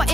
pas.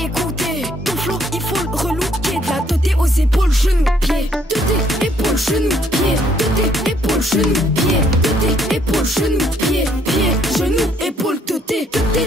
Ton flow, il faut le relooker. De la teuté aux épaules, genoux, pieds. Teuté, épaules, genoux, pieds. Teuté, épaules, genoux, pieds. Teuté, épaules, genoux, pieds. Pieds, genoux, épaules, teuté. Teuté,